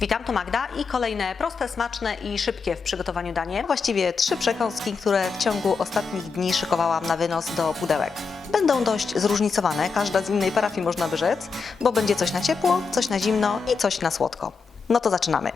Witam, tu Magda i kolejne proste, smaczne i szybkie w przygotowaniu danie. Właściwie trzy przekąski, które w ciągu ostatnich dni szykowałam na wynos do pudełek. Będą dość zróżnicowane, każda z innej parafii można by rzec, bo będzie coś na ciepło, coś na zimno i coś na słodko. No to zaczynamy.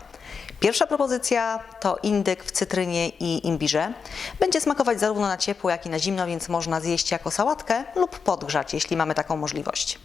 Pierwsza propozycja to indyk w cytrynie i imbirze. Będzie smakować zarówno na ciepło, jak i na zimno, więc można zjeść jako sałatkę lub podgrzać, jeśli mamy taką możliwość.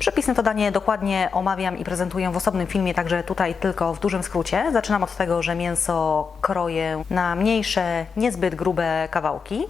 Przepis na to danie dokładnie omawiam i prezentuję w osobnym filmie, także tutaj tylko w dużym skrócie. Zaczynam od tego, że mięso kroję na mniejsze, niezbyt grube kawałki.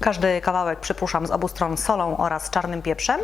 Każdy kawałek przypuszczam z obu stron solą oraz czarnym pieprzem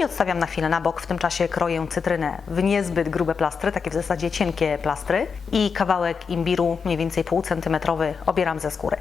i odstawiam na chwilę na bok. W tym czasie kroję cytrynę w niezbyt grube plastry, takie w zasadzie cienkie plastry i kawałek imbiru, mniej więcej pół centymetrowy, obieram ze skóry.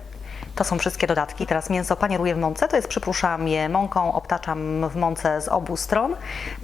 To są wszystkie dodatki. Teraz mięso panieruję w mące, to jest przypruszam je mąką, obtaczam w mące z obu stron,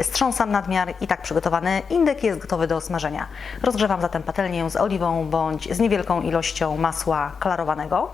strząsam nadmiar i tak przygotowany indyk jest gotowy do smażenia. Rozgrzewam zatem patelnię z oliwą bądź z niewielką ilością masła klarowanego.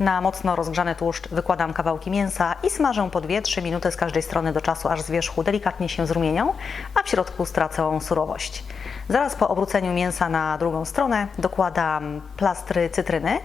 Na mocno rozgrzany tłuszcz wykładam kawałki mięsa i smażę po 2-3 minuty z każdej strony do czasu, aż z wierzchu delikatnie się zrumienią, a w środku stracą surowość. Zaraz po obróceniu mięsa na drugą stronę dokładam plastry cytryny,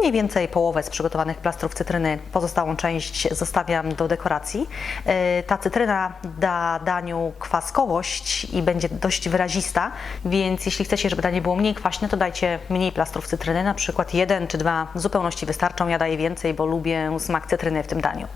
mniej więcej połowę z przygotowanych plastrów cytryny, pozostałą część zostawiam do dekoracji. Yy, Ta cytryna da daniu kwaskowość i będzie dość wyrazista, więc jeśli chcecie, żeby danie było mniej kwaśne, to dajcie mniej plastrów cytryny, na przykład jeden czy dwa w zupełności wystarczą. Ja daję więcej, bo lubię smak cytryny w tym daniu.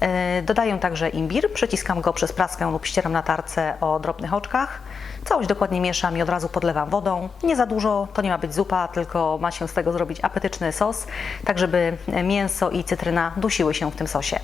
Yy, Dodaję także imbir, przeciskam go przez praskę lub ścieram na tarce o drobnych oczkach. Całość dokładnie mieszam i od razu podlewam wodą. Nie za dużo, to nie ma być zupa, tylko ma się z tego zrobić apetyczny sos, tak żeby mięso i cytryna dusiły się w tym sosie.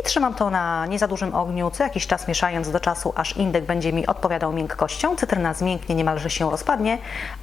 I trzymam to na nie za dużym ogniu, co jakiś czas mieszając do czasu, aż indyk będzie mi odpowiadał miękkością. Cytryna zmięknie, niemalże się rozpadnie,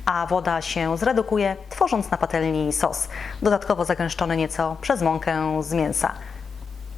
a woda się zredukuje, tworząc na patelni sos, dodatkowo zagęszczony nieco przez mąkę z mięsa.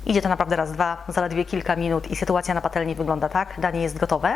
Idzie to naprawdę raz, dwa, zaledwie kilka minut i sytuacja na patelni wygląda tak. Danie jest gotowe.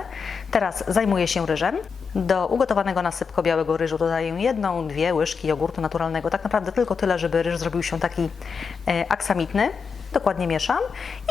Teraz zajmuję się ryżem. Do ugotowanego na sypko białego ryżu dodaję jedną, dwie łyżki jogurtu naturalnego. Tak naprawdę tylko tyle, żeby ryż zrobił się taki e, aksamitny. Dokładnie mieszam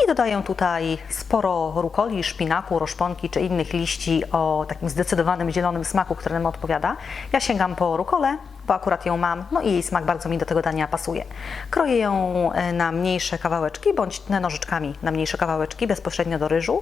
i dodaję tutaj sporo rukoli, szpinaku, roszponki czy innych liści o takim zdecydowanym zielonym smaku, który nam odpowiada. Ja sięgam po rukolę, bo akurat ją mam, no i jej smak bardzo mi do tego dania pasuje. Kroję ją e, na mniejsze kawałeczki, bądź tnę nożyczkami na mniejsze kawałeczki bezpośrednio do ryżu.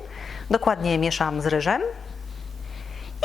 Dokładnie mieszam z ryżem.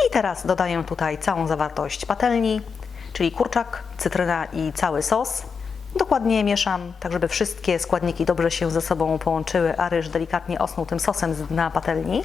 I teraz dodaję tutaj całą zawartość patelni, czyli kurczak, cytryna i cały sos. Dokładnie mieszam, tak żeby wszystkie składniki dobrze się ze sobą połączyły, a ryż delikatnie osnął tym sosem z dna patelni.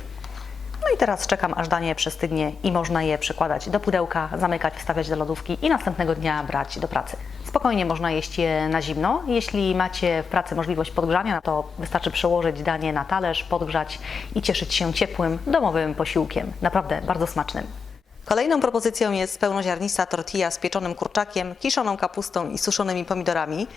No i teraz czekam, aż danie przestygnie i można je przekładać do pudełka, zamykać, wstawiać do lodówki i następnego dnia brać do pracy. Spokojnie można jeść je na zimno. Jeśli macie w pracy możliwość podgrzania, to wystarczy przełożyć danie na talerz, podgrzać i cieszyć się ciepłym, domowym posiłkiem. Naprawdę bardzo smacznym. Kolejną propozycją jest pełnoziarnista tortilla z pieczonym kurczakiem, kiszoną kapustą i suszonymi pomidorami.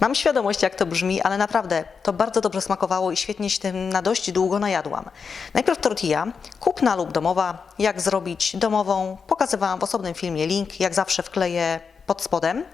Mam świadomość, jak to brzmi, ale naprawdę to bardzo dobrze smakowało i świetnie się tym na dość długo najadłam. Najpierw tortilla, kupna lub domowa. Jak zrobić domową, pokazywałam w osobnym filmie. Link, jak zawsze, wkleję pod spodem.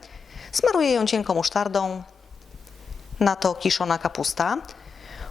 Smaruję ją cienką musztardą, na to kiszona kapusta.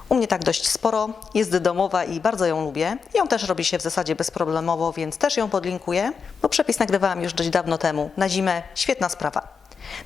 U mnie tak dość sporo, jest domowa i bardzo ją lubię. Ją też robi się w zasadzie bezproblemowo, więc też ją podlinkuję, bo przepis nagrywałam już dość dawno temu. Na zimę świetna sprawa.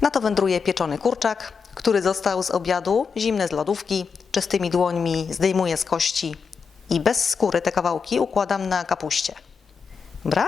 Na to wędruje pieczony kurczak, który został z obiadu, zimny z lodówki, czystymi dłońmi zdejmuję z kości i bez skóry te kawałki układam na kapuście. Dobra?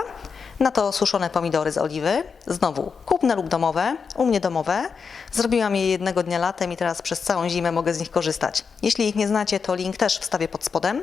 Na to suszone pomidory z oliwy, znowu kupne lub domowe, u mnie domowe. Zrobiłam je jednego dnia latem i teraz przez całą zimę mogę z nich korzystać. Jeśli ich nie znacie, to link też wstawię pod spodem.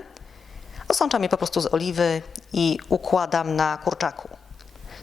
Osączam je po prostu z oliwy i układam na kurczaku.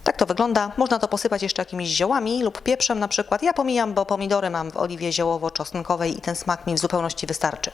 Tak to wygląda. Można to posypać jeszcze jakimiś ziołami lub pieprzem na przykład. Ja pomijam, bo pomidory mam w oliwie ziołowo-czosnkowej i ten smak mi w zupełności wystarczy.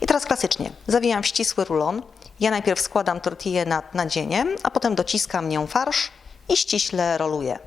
I teraz klasycznie. Zawijam w ścisły rulon. Ja najpierw składam tortillę nad nadzieniem, a potem dociskam nią farsz i ściśle roluję.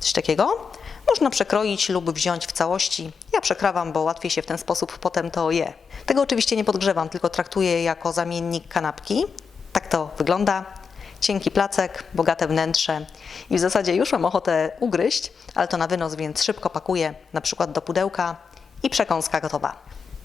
Coś takiego? Można przekroić lub wziąć w całości. Ja przekrawam, bo łatwiej się w ten sposób potem to je. Tego oczywiście nie podgrzewam, tylko traktuję jako zamiennik kanapki. Tak to wygląda. Cienki placek, bogate wnętrze i w zasadzie już mam ochotę ugryźć, ale to na wynos, więc szybko pakuję, na przykład do pudełka i przekąska gotowa.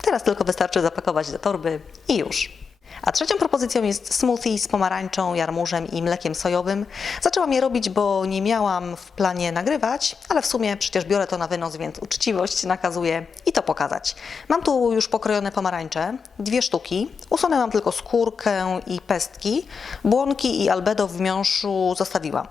Teraz tylko wystarczy zapakować do torby i już. A trzecią propozycją jest smoothie z pomarańczą, jarmużem i mlekiem sojowym. Zaczęłam je robić, bo nie miałam w planie nagrywać, ale w sumie przecież biorę to na wynos, więc uczciwość nakazuje i to pokazać. Mam tu już pokrojone pomarańcze, dwie sztuki. Usunęłam tylko skórkę i pestki. Błonki i albedo w miąższu zostawiłam.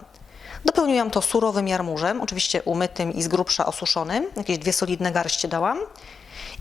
Dopełniłam to surowym jarmużem, oczywiście umytym i z grubsza osuszonym. Jakieś dwie solidne garście dałam.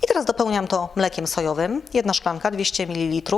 I teraz dopełniam to mlekiem sojowym. Jedna szklanka, 200 ml.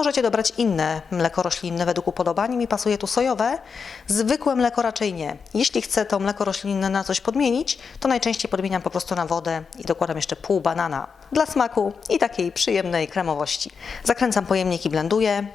Możecie dobrać inne mleko roślinne według upodobań. Mi pasuje tu sojowe. Zwykłe mleko raczej nie. Jeśli chcę to mleko roślinne na coś podmienić, to najczęściej podmieniam po prostu na wodę i dokładam jeszcze pół banana dla smaku i takiej przyjemnej kremowości. Zakręcam pojemnik i blenduję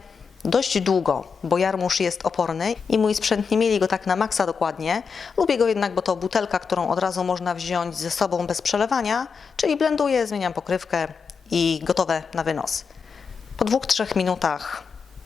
dość długo, bo jarmuż jest oporny i mój sprzęt nie mieli go tak na maksa dokładnie. Lubię go jednak, bo to butelka, którą od razu można wziąć ze sobą bez przelewania, czyli blenduję, zmieniam pokrywkę i gotowe na wynos. Po dwóch, trzech minutach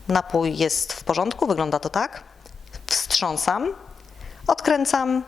napój jest w porządku, wygląda to tak. Wstrząsam, odkręcam.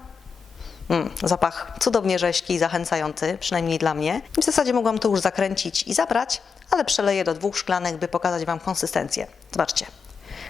Mm, zapach cudownie rześki i zachęcający, przynajmniej dla mnie. W zasadzie mogłam to już zakręcić i zabrać, ale przeleję do dwóch szklanek, by pokazać Wam konsystencję. Zobaczcie.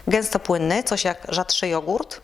Gęsto płynny, coś jak rzadszy jogurt,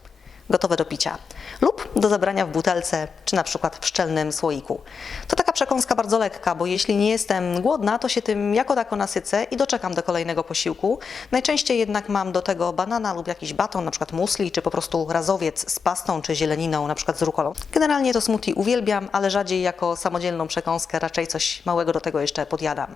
gotowe do picia. Lub do zabrania w butelce, czy na przykład w szczelnym słoiku. To taka przekąska bardzo lekka, bo jeśli nie jestem głodna, to się tym jako tako nasycę i doczekam do kolejnego posiłku. Najczęściej jednak mam do tego banana lub jakiś baton, na przykład musli, czy po prostu razowiec z pastą, czy zieleniną, na przykład z rukolą. Generalnie to smoothie uwielbiam, ale rzadziej jako samodzielną przekąskę, raczej coś małego do tego jeszcze podjadam.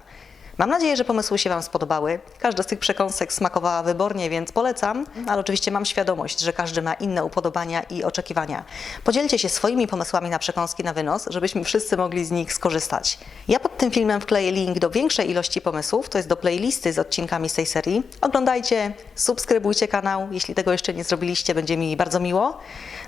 Mam nadzieję, że pomysły się Wam spodobały. Każda z tych przekąsek smakowała wybornie, więc polecam, ale oczywiście mam świadomość, że każdy ma inne upodobania i oczekiwania. Podzielcie się swoimi pomysłami na przekąski na wynos, żebyśmy wszyscy mogli z nich skorzystać. Ja pod tym filmem wkleję link do większej ilości pomysłów, to jest do playlisty z odcinkami z tej serii. Oglądajcie, subskrybujcie kanał, jeśli tego jeszcze nie zrobiliście, będzie mi bardzo miło.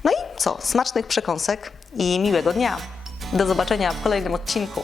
No i co? Smacznych przekąsek i miłego dnia. Do zobaczenia w kolejnym odcinku.